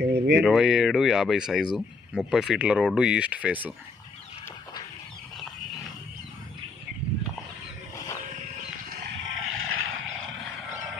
ఇరవై ఏడు. యాభై సైజు ముప్పై ఫీట్ల road east face.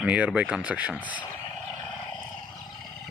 Nearby constructions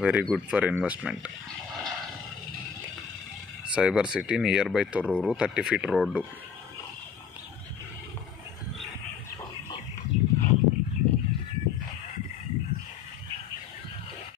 very good for investment cyber city nearby Torrur thirty feet road.